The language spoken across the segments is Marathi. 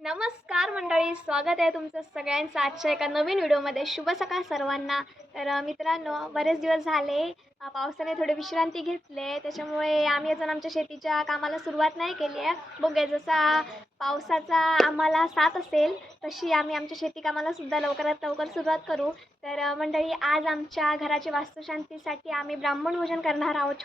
नमस्कार मंडळी स्वागत आहे तुमचं सगळ्यांचं आजच्या एका नवीन व्हिडिओमध्ये. शुभ सकाळ सर्वांना. तर मित्रांनो बरेच दिवस झाले पावसाने थोडी विश्रांती घेतले त्याच्यामुळे आम्ही अजून आमच्या शेतीच्या कामाला सुरुवात नाही केली आहे. बघूया जसा पावसाचा आम्हाला साथ असेल तशी आम्ही आमच्या शेती कामाला सुद्धा लवकरात लवकर सुरुवात करू. तर मंडळी आज आमच्या घराची वास्तुशांतीसाठी आम्ही ब्राह्मण भोजन करणार आहोत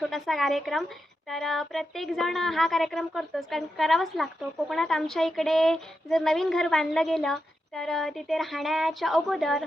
छोटासा कार्यक्रम. तर प्रत्येकजण हा कार्यक्रम करतोच कारण करावाच लागतो. कोकणात आमच्या इकडे जर नवीन घर बांधलं गेलं तर तिथे राहण्याच्या अगोदर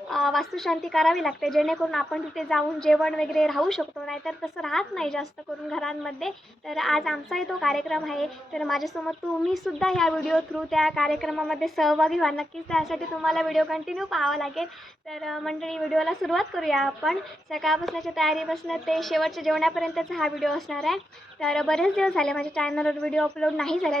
वास्तुशांती करावी लागते. जेणेकरून आपण तिथे जाऊन जेवण वगैरे राहू शकतो. नाहीतर तसं राहत नाही जास्त करून घरांमध्ये. तर आज आमचाही तो कार्यक्रम आहे. तर माझ्यासोबत तुम्हीसुद्धा ह्या व्हिडिओ थ्रू त्या कार्यक्रमामध्ये सहभागी व्हा. नक्कीच त्यासाठी तुम्हाला व्हिडिओ कंटिन्यू पाहावा लागेल. तर मंडळी व्हिडिओला सुरुवात करूया आपण. सकाळपासण्याच्या तयारीपासून ते शेवटच्या जेवणापर्यंतचा हा व्हिडिओ असणार आहे. तर बरेच दिवस झाले माझ्या चॅनलवर व्हिडिओ अपलोड नाही झाला.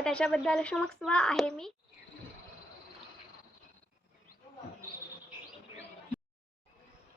त्याच्याबद्दल क्षमस्व आहे मी.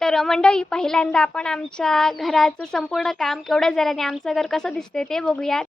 तर मंडळी पहिल्यांदा आपण आमच्या घराचं संपूर्ण काम केवढं झालं आणि आमचं घर कसं दिसतंय ते बघूयात.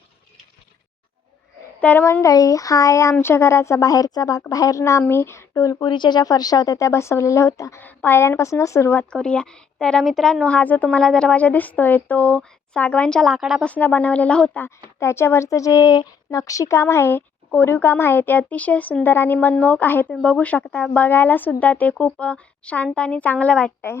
तर मंडळी हा आहे आमच्या घराचा बाहेरचा भाग. बाहेरनं आम्ही ढोलपुरीच्या ज्या फरशा होत्या त्या बसवलेल्या होत्या. पायऱ्यांपासूनच सुरुवात करूया. तर मित्रांनो हा जो तुम्हाला दरवाजा दिसतोय तो सागवानच्या लाकडापासून बनवलेला होता. त्याच्यावरचं जे नक्षीकाम आहे कोरीव काम आहे ते अतिशय सुंदर आणि मनमोहक आहे. तुम्ही बघू शकता बघायला सुद्धा ते खूप शांत आणि चांगलं वाटतंय.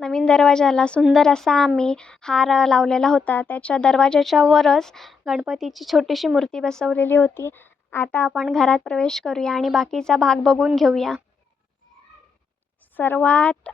नवीन दरवाजाला सुंदर असा आम्ही हार लावलेला होता. त्याच्या दरवाजाच्या वरच गणपतीची छोटीशी मूर्ती बसवलेली होती. आता आपण घरात प्रवेश करूया आणि बाकीचा भाग बघून घेऊया. सर्वात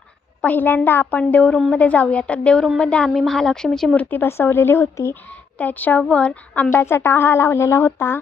पहिल्यांदा आपण देवरूममध्ये जाऊया. तर देवरूममध्ये आम्ही महालक्ष्मीची मूर्ती बसवलेली होती. त्याच्यावर आंब्याचा टाळा लावलेला होता.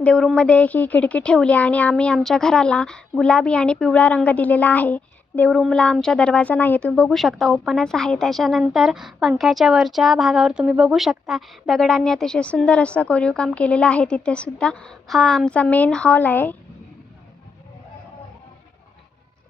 देवरूममध्ये एक ही खिडकी ठेवली आणि आम्ही आमच्या घराला गुलाबी आणि पिवळा रंग दिलेला आहे. देवरूमला आमच्या दरवाजा नाही आहे तुम्ही बघू शकता. ओपनच आहे. त्याच्यानंतर पंख्याच्या वरच्या भागावर तुम्ही बघू शकता. दगडांनी अतिशय सुंदर असं कोरीवकाम केलेलं आहे. तिथेसुद्धा हा आमचा मेन हॉल आहे.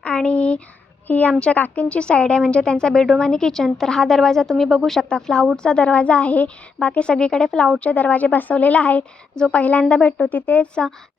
आणि ही आमच्या काकींची साईड आहे म्हणजे त्यांचा बेडरूम आणि किचन तर हा दरवाजा तुम्ही बघू शकता. फ्लाऊडचा दरवाजा आहे. बाकी सगळीकडे फ्लाऊडचे दरवाजे बसवलेले आहेत. जो पहिल्यांदा भेटतो तिथेच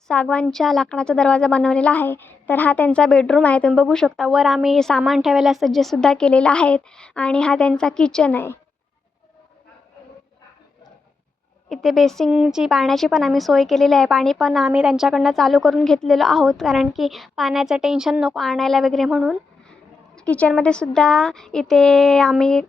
सागवानच्या लाकडाचा दरवाजा बनवलेला आहे. तर हा त्यांचा बेडरूम आहे. तुम्ही बघू शकता. वर आम्ही सामान ठेवायला सज्जसुद्धा केलेलं आहेत आणि हा त्यांचा किचन आहे. इथे बेसिंगची पाण्याची पण आम्ही सोय केलेली आहे. पाणी पण आम्ही त्यांच्याकडनं चालू करून घेतलेलो आहोत. कारण की पाण्याचं टेन्शन नको आणायला वगैरे म्हणून. किचनमध्ये सुद्धा इथे आम्ही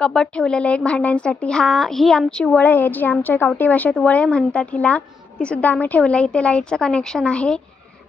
कपाट ठेवलेलं आहे एक भांड्यांसाठी. हा ही आमची वळे आहे जी आमच्या गावठी भाषेत वळे म्हणतात हिला. ती सुद्धा आम्ही ठेवलं आहे. इथे लाईटचं कनेक्शन आहे.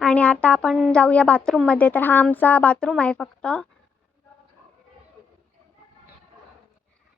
आणि आता आपण जाऊया बाथरूममध्ये तर हा आमचा बाथरूम आहे फक्त.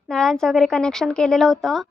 नळांचं वगैरे कनेक्शन केलेलं होतं.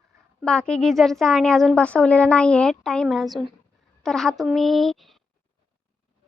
बाकी गिजरचं आणि अजून बसवलेलं नाही आहे टाईम आहे अजून. तर हा तुम्ही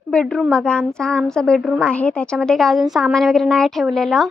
बेडरूम बघा. आमचा हा आमचा बेडरूम आहे. त्याच्यामध्ये काय अजून सामान वगैरे नाही ठेवलेलं.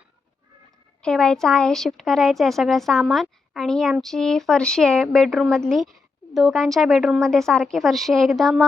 ठेवायचं आहे शिफ्ट करायचं आहे सगळं सामान. आणि ही आमची फरशी आहे बेडरूममधली दोघांच्या बेडरूममध्ये सारखी फरशी आहे. एकदम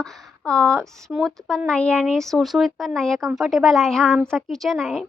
स्मूथ पण नाही आहे आणि सुळसुळीत पण नाही आहे कम्फर्टेबल आहे. हा आमचा किचन आहे.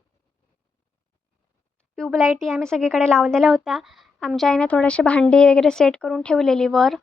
ट्यूबलाईटी आम्ही सगळीकडे लावलेल्या होत्या. आमच्या आईनं थोडेसे भांडी वगैरे सेट करून ठेवलेली वर.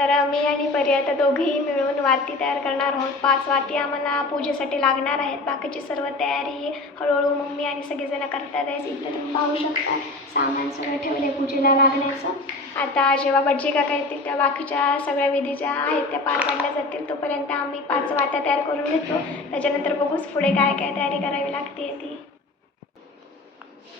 तर मी आणि परी आता दोघेही मिळून वाती तयार करणार आहोत. पाच वाती आम्हाला पूजेसाठी लागणार आहेत. बाकीची सर्व तयारी हळूहळू मम्मी आणि सगळेजणं करतात आहे. इथं तुम्ही पाहू शकता. सामान सगळं ठेवले पूजेला लागण्याचं. आता जेव्हा भटजी काका येतील त्या बाकीच्या सगळ्या विधी ज्या आहेत त्या पार पाडल्या जातील. तोपर्यंत आम्ही पाच वात्या तयार करून घेतो. त्याच्यानंतर बघूच पुढे काय काय तयारी करावी लागते ती.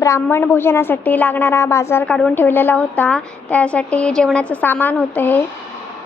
ब्राह्मण भोजनासाठी लागणारा बाजार काढून ठेवलेला होता. त्यासाठी जेवणाचं सामान होतं हे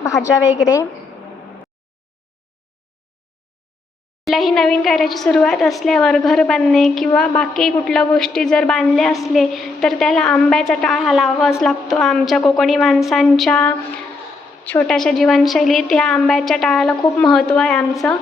भाज्या वगैरे. कुठल्याही नवीन कार्याची सुरुवात असल्यावर घर बांधणे किंवा बाकी कुठल्या गोष्टी जर बांधल्या असले तर त्याला आंब्याचा टाळ हा लावावाच लागतो. आमच्या कोकणी माणसांच्या छोट्याशा जीवनशैलीत ह्या आंब्याच्या टाळाला खूप महत्त्व आहे आमचं.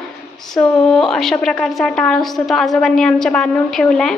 सो अशा प्रकारचा टाळ असतो तो आजोबांनी आमच्या बांधून ठेवला आहे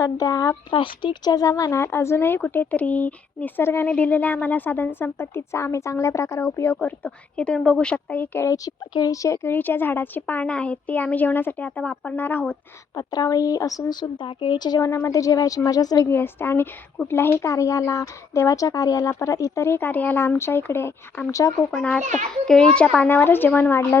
सध्या प्लॅस्टिकच्या जमान्यात अजूनही कुठेतरी निसर्गाने दिलेल्या आम्हाला साधनसंपत्तीचा आम्ही चांगल्या प्रकारे उपयोग करतो. हे तुम्ही बघू शकता ही केळीची केळीचे केळीच्या झाडाची पानं आहेत ती आम्ही जेवणासाठी आता वापरणार आहोत. पत्रावळी असूनसुद्धा केळीच्या जेवणामध्ये जेवायची मजाच वेगळी असते आणि कुठल्याही कार्याला देवाच्या कार्याला परत इतरही कार्याला आमच्या इकडे आमच्या कोकणात केळीच्या पानावरच जेवण वाढलं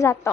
जातं.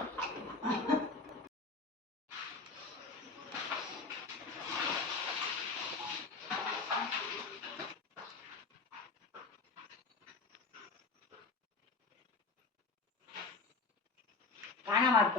राहत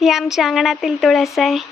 ही आमच्या अंगणातील तुळस आहे.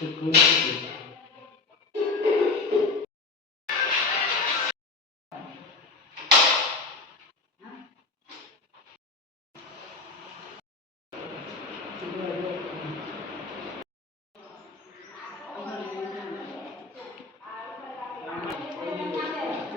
我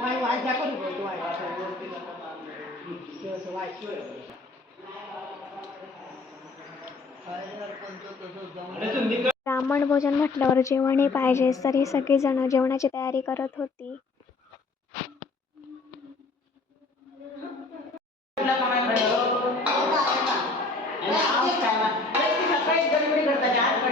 还我还加过你一段，是是是，我还去了。ब्राह्मण भोजन म्हटल्यावर जेवणही पाहिजेच तर ही सगळीजणं जेवणाची तयारी करत होती.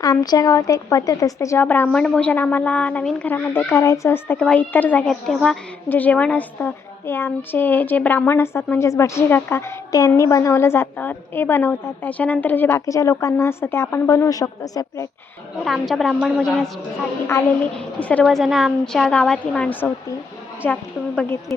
आमच्या गावात एक पद्धत असते जेव्हा ब्राह्मण भोजन आम्हाला नवीन घरामध्ये करायचं असतं किंवा इतर जागेत तेव्हा जे जेवण असतं ते आमचे जे ब्राह्मण असतात म्हणजेच भटजी काका त्यांनी बनवलं जातं ते बनवतात. त्याच्यानंतर जे बाकीच्या लोकांना असतं ते आपण बनवू शकतो सेपरेट तर आमच्या ब्राह्मण भोजनासाठी आलेली ही सर्वजणं आमच्या गावातली माणसं होती जी आता तुम्ही बघितली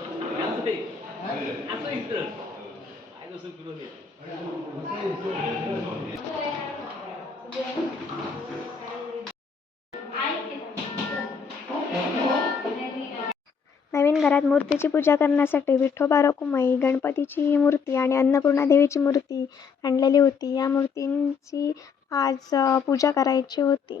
नवीन घरात मूर्तीची पूजा करण्यासाठी विठोबा रकुमाई गणपतीची मूर्ती आणि अन्नपूर्णा देवीची मूर्ती आणलेली होती. या मूर्तींची आज पूजा करायची होती.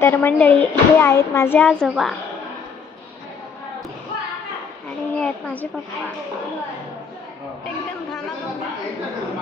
तर मंडळी हे आहेत माझे आजोबा. आणि हे आहेत माझे पप्पा एकदम घामाघूम आजच्या दिवशी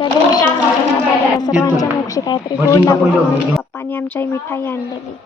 आमच्या सर्वांच्या मोक्षी काहीतरी गोड लागू म्हणून. पप्पांनी आमच्या ही मिठाई आणलेली.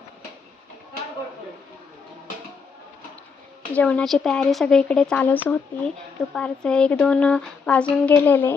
जेवणाची तयारी सगळीकडे चालूच होती. दुपारचे एक दोन वाजून गेलेले.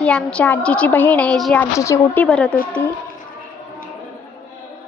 ही आमच्या आजीची बहीण आहे जी आजीची ओटी भरत होती.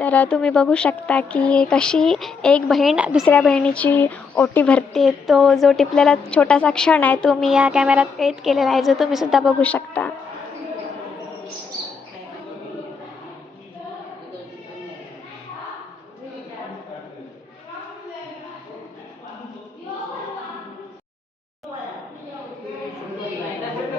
तर तुम्ही बघू शकता की कशी एक बहीण दुसऱ्या बहिणीची ओटी भरते. तो जो टिपलेला छोटासा क्षण आहे तो मी या कॅमेऱ्यात कैद केलेला आहे जो तुम्ही सुद्धा बघू शकता.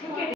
그게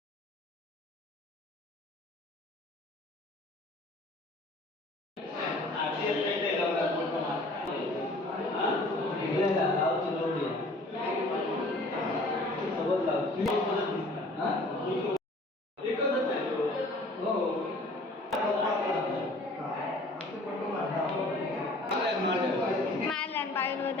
ಮಾಡ್ಲೇನ್ ಬಾಯಿರೋದ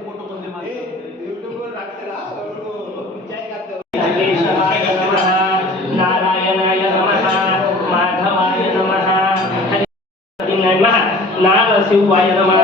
ಫೋಟೋ ಬಂದೆ ಮಾಡಿ ಯೂಟ್ಯೂಬ್ ಹಾಕ್ತೀರಾ ಜಾಯ್ಗೆ ಹಾಕ್ತೇವೆ ನಾರಾಯಣಾಯ ನಮಃ ಮಾಧವಾಯ ನಮಃ ನಮಃ ನಾರಸಿಂಹಾಯ ನಮಃ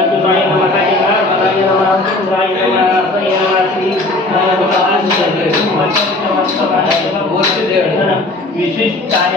विशिष्टाय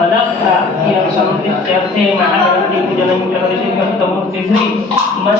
फलप्राप्त्यर्थी महागणपति पूजनं च ऋषिभक्तमूर्ति श्री मन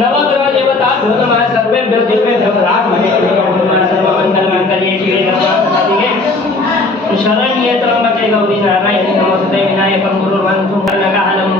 नवग्रह देवता नमः सर्वेभ्यो देवेभ्यो ब्राह्मणे सर्वमङ्गलमाङ्गल्ये शिवे सर्वार्थसाधिके शरण्ये त्र्यम्बके गौरी नारायणि नमस्ते विनायकं गुरुर्वन्तु कर्णकालं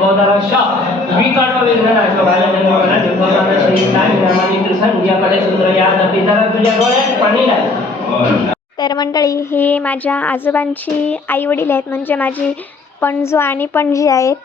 गोदरश संध्याकडे तुझ्या डोळ्यात पाणी लागलं. तर मंडळी ही माझ्या आजोबांची आई वडील आहेत म्हणजे माझी पणजो आणि पणजी आहेत.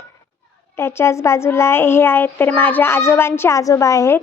त्याच्याच बाजूला हे आहेत तर माझ्या आजोबांचे आजोबा आहेत.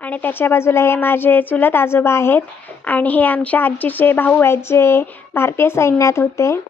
आणि त्याच्या बाजूला हे माझे चुलत आजोबा आहेत. आणि हे आमच्या आजीचे भाऊ आहेत जे भारतीय सैन्यात होते.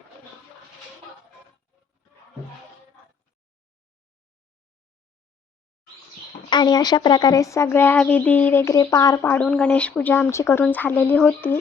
आणि अशा प्रकारे सगळ्या विधी वगैरे पार पाडून गणेश पूजा आमची करून झालेली होती.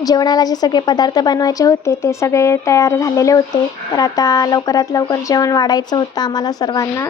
जेवणाला जे सगळे पदार्थ बनवायचे होते ते सगळे तयार झालेले होते. तर आता लवकरात लवकर जेवण वाढायचं होतं आम्हाला सर्वांना.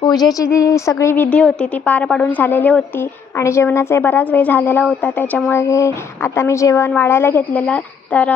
पूजेची जी सगळी विधी होती ती पार पाडून झालेली होती आणि जेवणाचाही बराच वेळ झालेला होता. त्याच्यामुळे आता मी जेवण वाढायला घेतलेलं. तर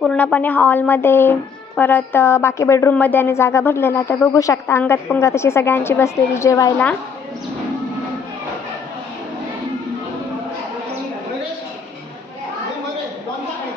पूर्णपणे हॉलमध्ये परत बाकी बेडरूममध्ये आणि जागा भरलेला तर बघू शकता अंगत पंगत अशी सगळ्यांची बसलेली जेवायला.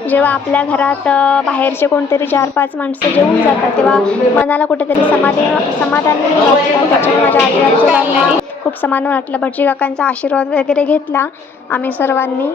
जेव्हा आपल्या घरात बाहेरचे कोणतरी चार पाच माणसं जेवून जातात तेव्हा मनाला कुठेतरी समाधान समाधान वाटतं त्याच्यामुळे माझ्या खूप समाधान वाटलं. भटजी काकांचा आशीर्वाद वगैरे घेतला आम्ही सर्वांनी.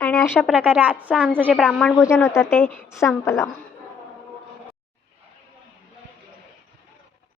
आणि अशा प्रकारे आजचं आमचं जे ब्राह्मण भोजन होतं ते संपलं.